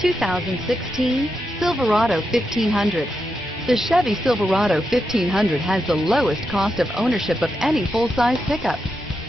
2016 Silverado 1500. The Chevy Silverado 1500 has the lowest cost of ownership of any full-size pickup.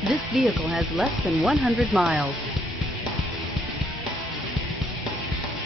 This vehicle has less than 100 miles.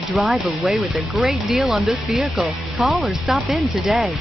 Drive away with a great deal on this vehicle. Call or stop in today.